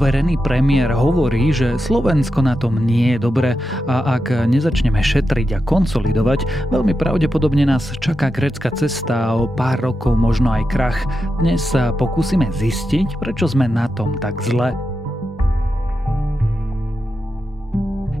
poverený premiér hovorí, že Slovensko na tom nie je dobre a ak nezačneme šetriť a konsolidovať, veľmi pravdepodobne nás čaká grecká cesta a o pár rokov možno aj krach. Dnes sa pokúsime zistiť, prečo sme na tom tak zle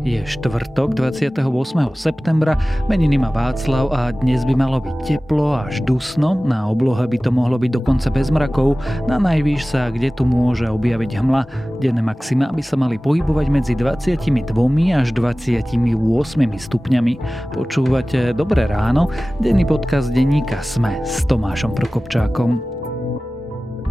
Je štvrtok 28. septembra, meniny má Václav a dnes by malo byť teplo až dusno, na oblohe by to mohlo byť dokonca bez mrakov, na najvýš sa kde tu môže objaviť hmla. Denné maxima by sa mali pohybovať medzi 22 až 28 stupňami. Počúvate Dobré ráno, denný podcast denníka Sme s Tomášom Prokopčákom.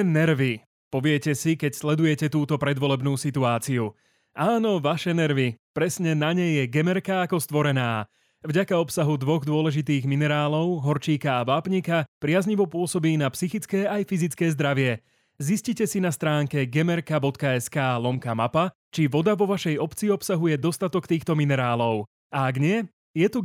Moje nervy. Poviete si, keď sledujete túto predvolebnú situáciu. Áno, vaše nervy. Presne na nej je gemerka ako stvorená. Vďaka obsahu dvoch dôležitých minerálov, horčíka a vápnika, priaznivo pôsobí na psychické aj fyzické zdravie. Zistite si na stránke gemerka.sk lomka mapa, či voda vo vašej obci obsahuje dostatok týchto minerálov. A ak nie, je tu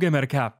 gemerka.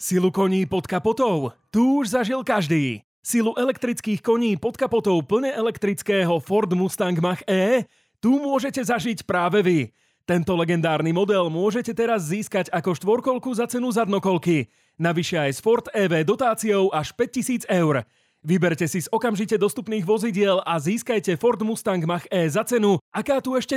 Silu koní pod kapotou? Tu už zažil každý. Silu elektrických koní pod kapotou plne elektrického Ford Mustang Mach-E? Tu môžete zažiť práve vy. Tento legendárny model môžete teraz získať ako štvorkolku za cenu zadnokolky. Navyše aj s Ford EV dotáciou až 5000 eur. Vyberte si z okamžite dostupných vozidiel a získajte Ford Mustang Mach-E za cenu, aká tu ešte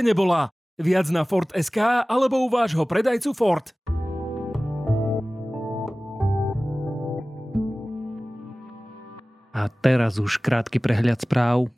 nebola. Viac na Ford SK alebo u vášho predajcu Ford. A teraz už krátky prehľad správ.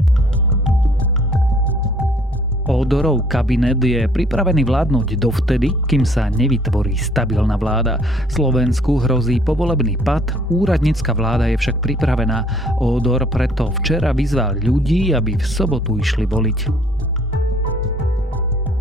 Odorov kabinet je pripravený vládnuť dovtedy, kým sa nevytvorí stabilná vláda. Slovensku hrozí povolebný pad, úradnícka vláda je však pripravená. Odor preto včera vyzval ľudí, aby v sobotu išli voliť.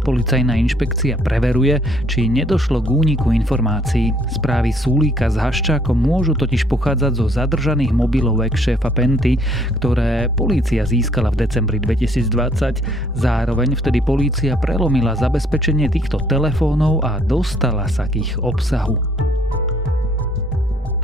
Policajná inšpekcia preveruje, či nedošlo k úniku informácií. Správy Súlíka s Haščákom môžu totiž pochádzať zo zadržaných mobilov ex-šéfa Penty, ktoré polícia získala v decembri 2020. Zároveň vtedy polícia prelomila zabezpečenie týchto telefónov a dostala sa k ich obsahu.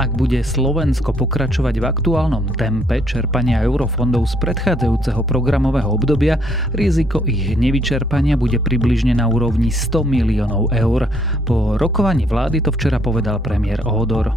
Ak bude Slovensko pokračovať v aktuálnom tempe čerpania eurofondov z predchádzajúceho programového obdobia, riziko ich nevyčerpania bude približne na úrovni 100 miliónov eur. Po rokovaní vlády to včera povedal premiér Odor.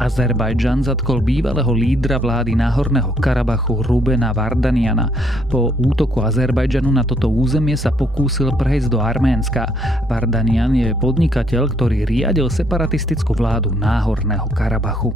Azerbajdžan zatkol bývalého lídra vlády Náhorného Karabachu Rubena Vardaniana. Po útoku Azerbajdžanu na toto územie sa pokúsil prejsť do Arménska. Vardanian je podnikateľ, ktorý riadil separatistickú vládu Náhorného Karabachu.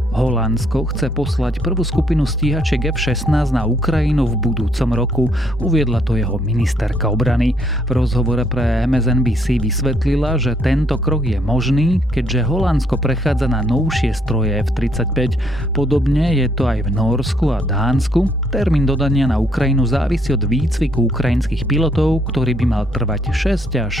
Holandsko chce poslať prvú skupinu stíhačiek F-16 na Ukrajinu v budúcom roku, uviedla to jeho ministerka obrany. V rozhovore pre MSNBC vysvetlila, že tento krok je možný, keďže Holandsko prechádza na novšie stroje F-35. Podobne je to aj v Norsku a Dánsku. Termín dodania na Ukrajinu závisí od výcviku ukrajinských pilotov, ktorý by mal trvať 6 až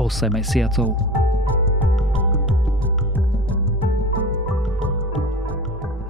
8 mesiacov.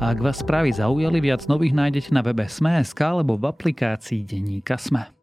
A ak vás správy zaujali, viac nových nájdete na webe Sme.sk alebo v aplikácii Denníka Sme.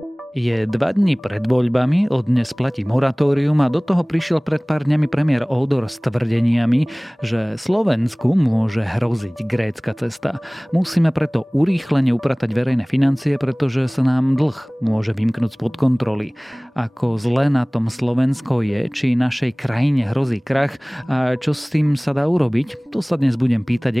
Je dva dni pred voľbami, od dnes platí moratórium a do toho prišiel pred pár dňami premiér Odor s tvrdeniami, že Slovensku môže hroziť grécka cesta. Musíme preto urýchlene upratať verejné financie, pretože sa nám dlh môže vymknúť spod kontroly. Ako zle na tom Slovensko je, či našej krajine hrozí krach a čo s tým sa dá urobiť, to sa dnes budem pýtať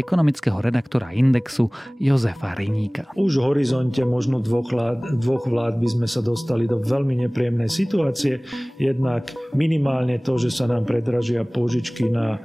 ekonomického redaktora Indexu Jozefa Riníka. Už v horizonte možno dvoch vlád, dvoch vlád by sme sa dostali do veľmi nepríjemnej situácie. Jednak minimálne to, že sa nám predražia požičky na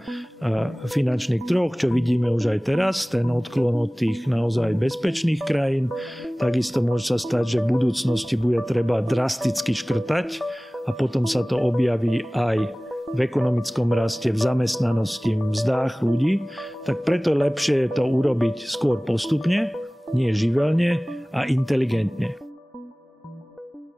finančných troch, čo vidíme už aj teraz, ten odklon od tých naozaj bezpečných krajín. Takisto môže sa stať, že v budúcnosti bude treba drasticky škrtať a potom sa to objaví aj v ekonomickom raste, v zamestnanosti, v mzdách ľudí, tak preto je lepšie to urobiť skôr postupne, nie živelne a inteligentne.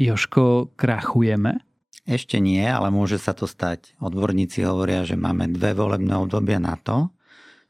Joško, krachujeme? Ešte nie, ale môže sa to stať. Odborníci hovoria, že máme dve volebné obdobia na to,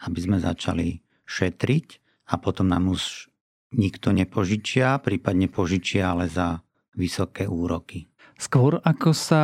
aby sme začali šetriť a potom nám už nikto nepožičia, prípadne požičia, ale za vysoké úroky. Skôr ako sa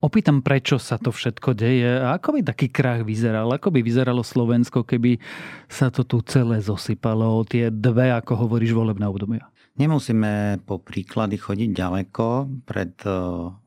opýtam, prečo sa to všetko deje a ako by taký krach vyzeral, ako by vyzeralo Slovensko, keby sa to tu celé zosypalo tie dve, ako hovoríš, volebné obdobia. Nemusíme po príklady chodiť ďaleko. Pred eh,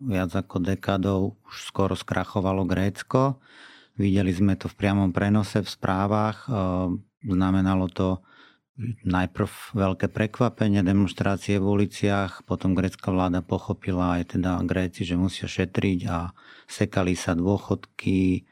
viac ako dekádou už skoro skrachovalo Grécko. Videli sme to v priamom prenose v správach. Eh, znamenalo to najprv veľké prekvapenie, demonstrácie v uliciach, potom grécka vláda pochopila aj teda Gréci, že musia šetriť a sekali sa dôchodky,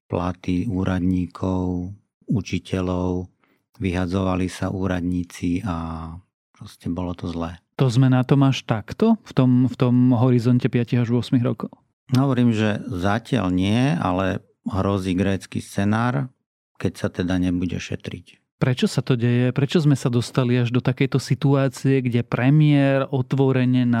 platy úradníkov, učiteľov, vyhadzovali sa úradníci a Proste bolo to zlé. To sme na tom až takto? V tom, v tom horizonte 5 až 8 rokov? Hovorím, že zatiaľ nie, ale hrozí grécky scenár, keď sa teda nebude šetriť. Prečo sa to deje? Prečo sme sa dostali až do takejto situácie, kde premiér otvorene na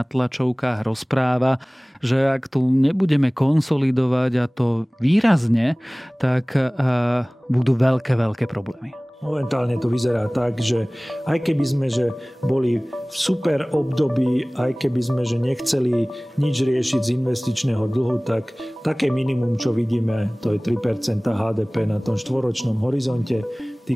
tlačovkách rozpráva, že ak tu nebudeme konsolidovať a to výrazne, tak uh, budú veľké, veľké problémy. Momentálne to vyzerá tak, že aj keby sme že boli v super období, aj keby sme že nechceli nič riešiť z investičného dlhu, tak také minimum, čo vidíme, to je 3% HDP na tom štvoročnom horizonte. Tí,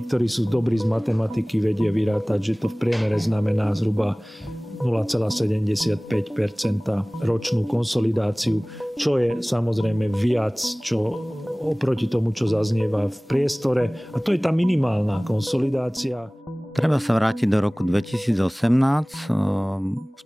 ktorí sú dobrí z matematiky, vedia vyrátať, že to v priemere znamená zhruba 0,75% ročnú konsolidáciu, čo je samozrejme viac, čo oproti tomu, čo zaznieva v priestore. A to je tá minimálna konsolidácia. Treba sa vrátiť do roku 2018.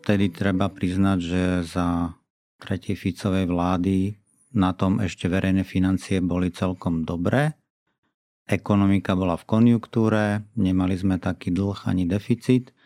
Vtedy treba priznať, že za tretej Ficovej vlády na tom ešte verejné financie boli celkom dobré. Ekonomika bola v konjunktúre, nemali sme taký dlh ani deficit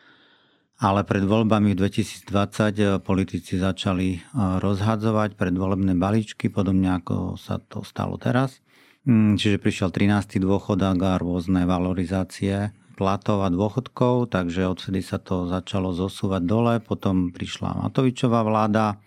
ale pred voľbami v 2020 eh, politici začali eh, rozhadzovať predvolebné balíčky, podobne ako sa to stalo teraz. Mm, čiže prišiel 13. dôchodok a rôzne valorizácie platov a dôchodkov, takže odvtedy sa to začalo zosúvať dole. Potom prišla Matovičová vláda.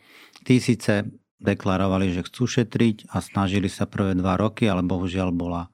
Tí síce deklarovali, že chcú šetriť a snažili sa prvé dva roky, ale bohužiaľ bola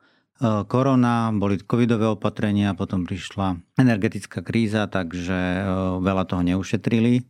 korona, boli covidové opatrenia, potom prišla energetická kríza, takže e, veľa toho neušetrili.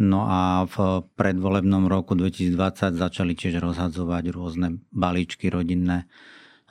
No a v predvolebnom roku 2020 začali tiež rozhadzovať rôzne balíčky rodinné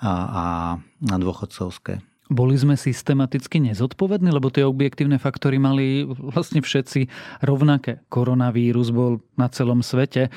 a, dôchodcovské. Boli sme systematicky nezodpovední, lebo tie objektívne faktory mali vlastne všetci rovnaké. Koronavírus bol na celom svete.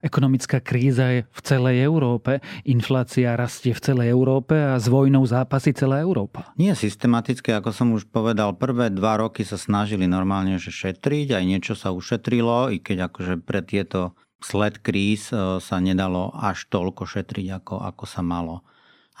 Ekonomická kríza je v celej Európe, inflácia rastie v celej Európe a s vojnou zápasí celá Európa. Nie systematicky, ako som už povedal, prvé dva roky sa snažili normálne že šetriť, aj niečo sa ušetrilo, i keď akože pre tieto sled kríz e, sa nedalo až toľko šetriť, ako, ako sa malo.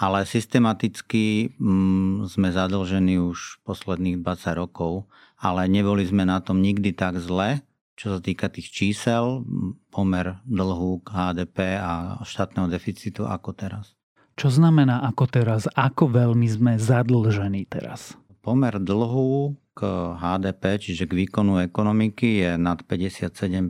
Ale systematicky mm, sme zadlžení už posledných 20 rokov, ale neboli sme na tom nikdy tak zle, čo sa týka tých čísel, pomer dlhu k HDP a štátneho deficitu ako teraz. Čo znamená ako teraz? Ako veľmi sme zadlžení teraz? Pomer dlhu k HDP, čiže k výkonu ekonomiky je nad 57%,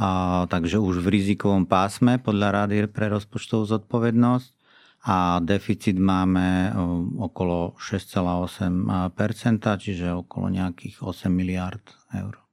a, takže už v rizikovom pásme podľa Rady pre rozpočtovú zodpovednosť a deficit máme okolo 6,8%, čiže okolo nejakých 8 miliard eur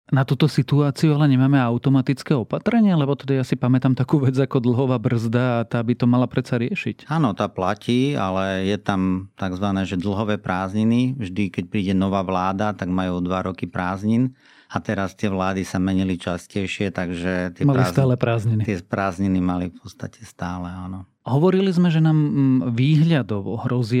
na túto situáciu ale nemáme automatické opatrenia, lebo teda ja si pamätám takú vec ako dlhová brzda a tá by to mala predsa riešiť. Áno, tá platí, ale je tam tzv. Že dlhové prázdniny. Vždy, keď príde nová vláda, tak majú dva roky prázdnin a teraz tie vlády sa menili častejšie, takže tie, mali prázdniny, stále prázdniny. tie prázdniny mali v podstate stále, áno. Hovorili sme, že nám mm, výhľadovo hrozí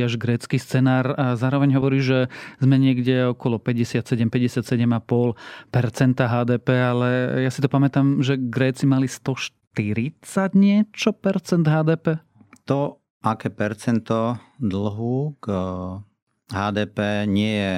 až grécky scenár a zároveň hovorí, že sme niekde okolo 57-57,5% HDP, ale ja si to pamätám, že Gréci mali 140 niečo percent HDP. To, aké percento dlhu k HDP nie je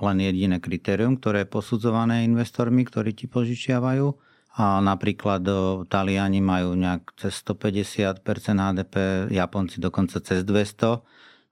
len jediné kritérium, ktoré je posudzované investormi, ktorí ti požičiavajú a napríklad Taliani majú nejak cez 150% HDP, Japonci dokonca cez 200.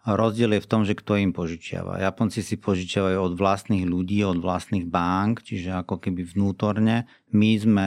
A rozdiel je v tom, že kto im požičiava. Japonci si požičiavajú od vlastných ľudí, od vlastných bank, čiže ako keby vnútorne. My sme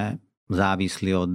závislí od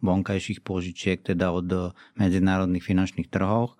vonkajších požičiek, teda od medzinárodných finančných trhov.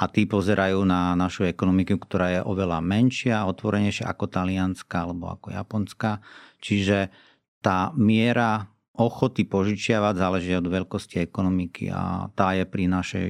a tí pozerajú na našu ekonomiku, ktorá je oveľa menšia, otvorenejšia ako talianská alebo ako japonská. Čiže tá miera ochoty požičiavať záleží od veľkosti ekonomiky a tá je pri našej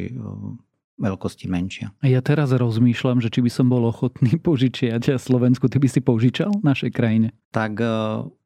veľkosti menšia. Ja teraz rozmýšľam, že či by som bol ochotný požičiať Slovensku, ty by si požičal našej krajine? Tak e,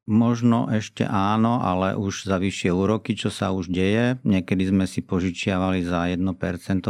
možno ešte áno, ale už za vyššie úroky, čo sa už deje. Niekedy sme si požičiavali za 1%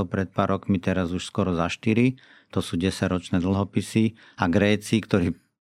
pred pár rokmi, teraz už skoro za 4. To sú 10-ročné dlhopisy. A Gréci, ktorí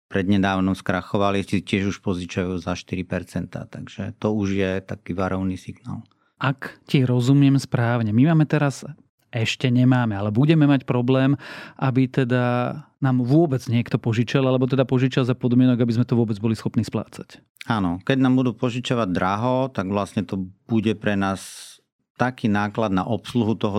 prednedávnom skrachovali, si tiež už požičajú za 4%. Takže to už je taký varovný signál. Ak ti rozumiem správne, my máme teraz ešte nemáme, ale budeme mať problém, aby teda nám vôbec niekto požičal, alebo teda požičal za podmienok, aby sme to vôbec boli schopní splácať. Áno, keď nám budú požičovať draho, tak vlastne to bude pre nás taký náklad na obsluhu toho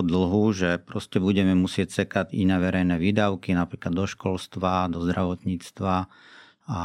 dlhu, že proste budeme musieť sekať iné verejné výdavky, napríklad do školstva, do zdravotníctva a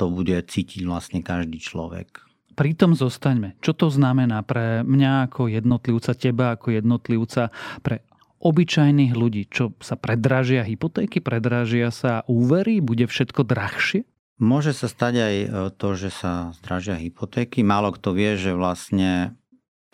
to bude cítiť vlastne každý človek pri tom zostaňme. Čo to znamená pre mňa ako jednotlivca, teba ako jednotlivca, pre obyčajných ľudí, čo sa predražia hypotéky, predražia sa úvery, bude všetko drahšie? Môže sa stať aj e, to, že sa zdražia hypotéky. Málo kto vie, že vlastne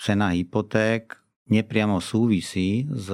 cena hypoték nepriamo súvisí s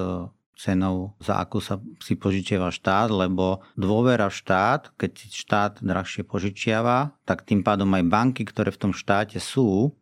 cenou, za akú sa si požičiava štát, lebo dôvera v štát, keď si štát drahšie požičiava, tak tým pádom aj banky, ktoré v tom štáte sú,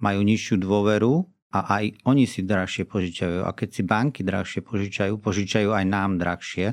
majú nižšiu dôveru a aj oni si drahšie požičajú. A keď si banky drahšie požičajú, požičajú aj nám drahšie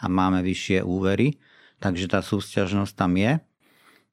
a máme vyššie úvery, takže tá súťažnosť tam je.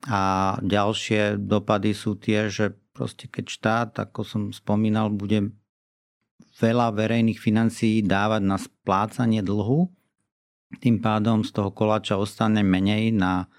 A ďalšie dopady sú tie, že proste keď štát, ako som spomínal, bude veľa verejných financií dávať na splácanie dlhu, tým pádom z toho koláča ostane menej na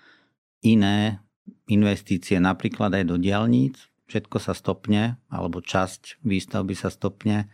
iné investície, napríklad aj do diálnic. Všetko sa stopne, alebo časť výstavby sa stopne.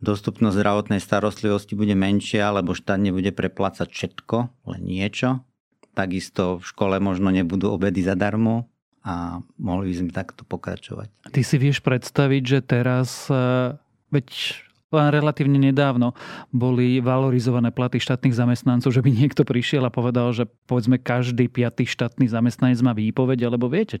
Dostupnosť zdravotnej starostlivosti bude menšia, lebo štát nebude preplácať všetko, len niečo. Takisto v škole možno nebudú obedy zadarmo a mohli by sme takto pokračovať. Ty si vieš predstaviť, že teraz eh, Veď len relatívne nedávno boli valorizované platy štátnych zamestnancov, že by niekto prišiel a povedal, že povedzme každý piatý štátny zamestnanec má výpoveď, alebo viete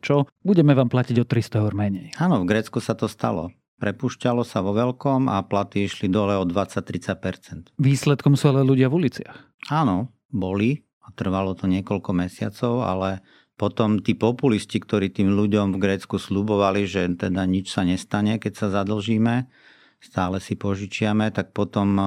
čo, budeme vám platiť o 300 eur menej. Áno, v Grécku sa to stalo. Prepušťalo sa vo veľkom a platy išli dole o 20-30%. Výsledkom sú ale ľudia v uliciach. Áno, boli a trvalo to niekoľko mesiacov, ale potom tí populisti, ktorí tým ľuďom v Grécku slubovali, že teda nič sa nestane, keď sa zadlžíme, stále si požičiame, tak potom e,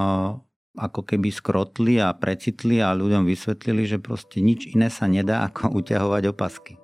ako keby skrotli a precitli a ľuďom vysvetlili, že proste nič iné sa nedá ako uťahovať opasky.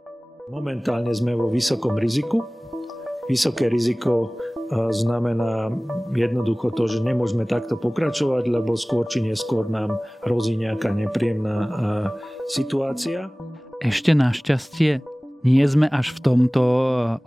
Momentálne sme vo vysokom riziku. Vysoké riziko e, znamená jednoducho to, že nemôžeme takto pokračovať, lebo skôr či neskôr nám hrozí nejaká nepríjemná e, situácia. Ešte našťastie nie sme až v tomto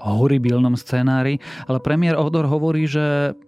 horibilnom scenári, ale premiér Odor hovorí, že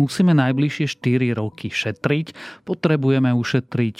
musíme najbližšie 4 roky šetriť, potrebujeme ušetriť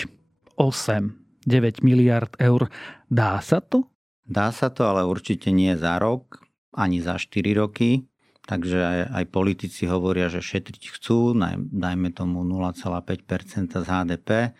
8-9 miliard eur. Dá sa to? Dá sa to, ale určite nie za rok, ani za 4 roky. Takže aj, aj politici hovoria, že šetriť chcú, dajme tomu 0,5% z HDP.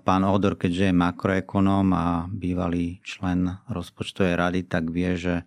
Pán Odor, keďže je makroekonóm a bývalý člen rozpočtovej rady, tak vie, že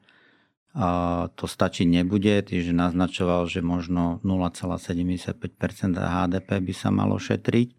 to stačiť nebude, tiež naznačoval, že možno 0,75% HDP by sa malo šetriť.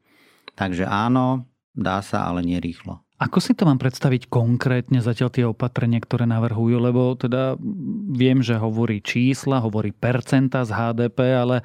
Takže áno, dá sa, ale nerýchlo. Ako si to mám predstaviť konkrétne zatiaľ tie opatrenia, ktoré navrhujú? Lebo teda viem, že hovorí čísla, hovorí percenta z HDP, ale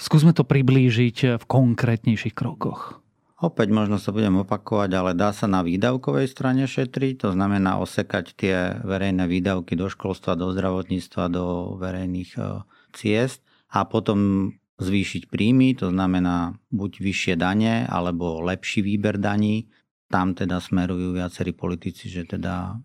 skúsme to priblížiť v konkrétnejších krokoch. Opäť možno sa budem opakovať, ale dá sa na výdavkovej strane šetriť, to znamená osekať tie verejné výdavky do školstva, do zdravotníctva, do verejných e, ciest a potom zvýšiť príjmy, to znamená buď vyššie dane alebo lepší výber daní. Tam teda smerujú viacerí politici, že teda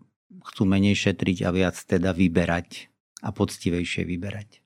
chcú menej šetriť a viac teda vyberať a poctivejšie vyberať.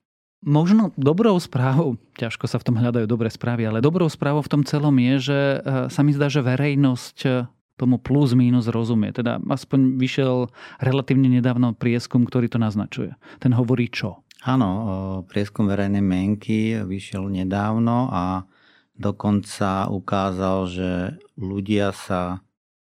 Možno dobrou správou, ťažko sa v tom hľadajú dobré správy, ale dobrou správou v tom celom je, že e, sa mi zdá, že verejnosť e, tomu plus minus rozumie. Teda aspoň vyšiel relatívne nedávno prieskum, ktorý to naznačuje. Ten hovorí čo? Áno, prieskum verejnej mienky vyšiel nedávno a dokonca ukázal, že ľudia sa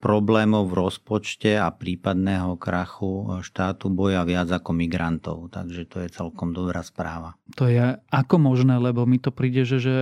problémov v rozpočte a prípadného krachu štátu boja viac ako migrantov. Takže to je celkom dobrá správa. To je ako možné, lebo mi to príde, že, že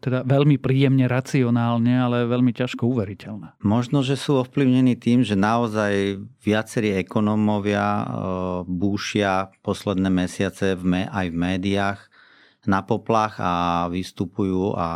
teda veľmi príjemne racionálne, ale veľmi ťažko uveriteľné. Možno, že sú ovplyvnení tým, že naozaj viacerí ekonómovia e, búšia posledné mesiace aj v médiách na poplach a vystupujú a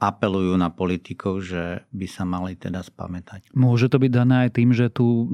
apelujú na politikov, že by sa mali teda spamätať. Môže to byť dané aj tým, že tú e,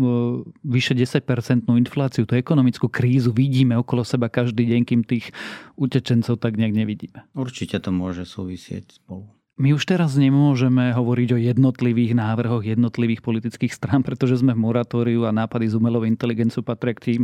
vyše 10-percentnú infláciu, tú ekonomickú krízu vidíme okolo seba každý deň, kým tých utečencov tak nejak nevidíme. Určite to môže súvisieť spolu. My už teraz nemôžeme hovoriť o jednotlivých návrhoch jednotlivých politických strán, pretože sme v moratóriu a nápady z umelou inteligenciu patria k tým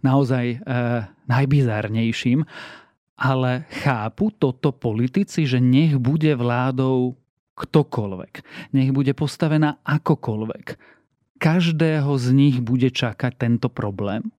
naozaj e, najbizárnejším ale chápu toto politici, že nech bude vládou ktokoľvek, nech bude postavená akokoľvek. Každého z nich bude čakať tento problém?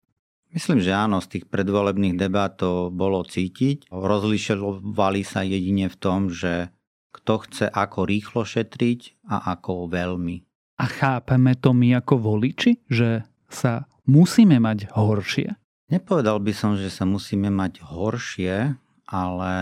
Myslím, že áno, z tých predvolebných debát to bolo cítiť. Rozlišovali sa jedine v tom, že kto chce ako rýchlo šetriť a ako veľmi. A chápeme to my ako voliči, že sa musíme mať horšie? Nepovedal by som, že sa musíme mať horšie, ale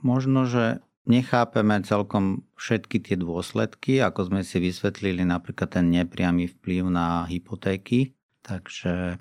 možno, že nechápeme celkom všetky tie dôsledky, ako sme si vysvetlili napríklad ten nepriamy vplyv na hypotéky. Takže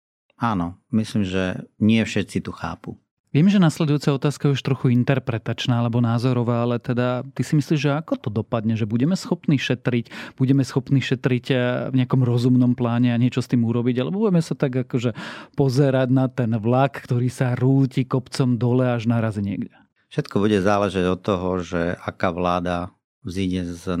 áno, myslím, že nie všetci tu chápu. Viem, že nasledujúca otázka je už trochu interpretačná alebo názorová, ale teda ty si myslíš, že ako to dopadne? Že budeme schopní šetriť, budeme schopní šetriť eh, v nejakom rozumnom pláne a niečo s tým urobiť, alebo budeme sa tak akože pozerať na ten vlak, ktorý sa rúti kopcom dole až narazí niekde? Všetko bude záležať od toho, že aká vláda vzíde z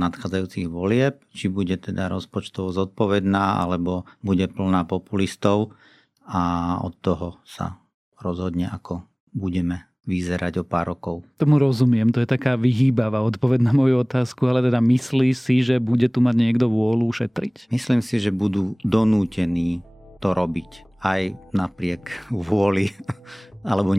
nadchádzajúcich volieb, či bude teda rozpočtovo zodpovedná, alebo bude plná populistov a od toho sa rozhodne, ako budeme vyzerať o pár rokov. Tomu rozumiem, to je taká vyhýbavá odpoveď na moju otázku, ale teda myslíš si, že bude tu mať niekto vôľu šetriť? Myslím si, že budú donútení to robiť aj napriek vôli alebo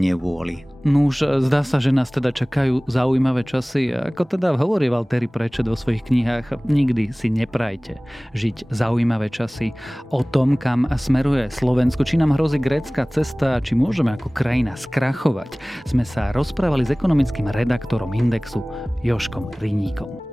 nevôli. No už e, zdá sa, že nás teda čakajú zaujímavé časy. Ako teda hovorí Valtteri Prečet vo svojich knihách, nikdy si neprajte žiť zaujímavé časy o tom, kam smeruje Slovensko, či nám hrozí grécka cesta, či môžeme ako krajina skrachovať. Sme sa rozprávali s ekonomickým redaktorom Indexu Joškom Riníkom.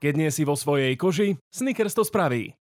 Keď nie si vo svojej koži, Snickers to spraví.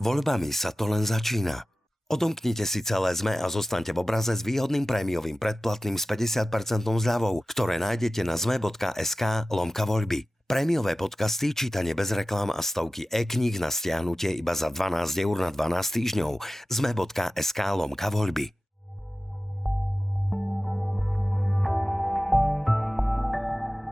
Voľbami sa to len začína. Odomknite si celé ZME a zostaňte v obraze s výhodným prémiovým predplatným s 50% zľavou, ktoré nájdete na zme.sk lomka voľby. Prémiové podcasty, čítanie bez reklám a stovky e-kníh na stiahnutie iba za 12 eur na 12 týždňov. zme.sk lomka voľby.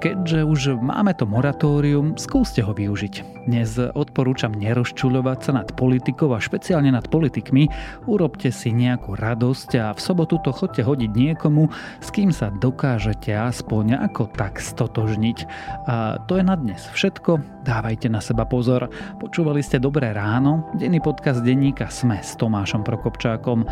Keďže už máme to moratórium, skúste ho využiť. Dnes odporúčam nerozčuľovať sa nad politikou a špeciálne nad politikmi. Urobte si nejakú radosť a v sobotu to chodte hodiť niekomu, s kým sa dokážete aspoň ako tak stotožniť. A to je na dnes všetko. Dávajte na seba pozor. Počúvali ste Dobré ráno, denný podcast denníka Sme s Tomášom Prokopčákom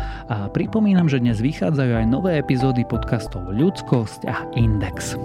a pripomínam, že dnes vychádzajú aj nové epizódy podcastov Ľudskosť a Index.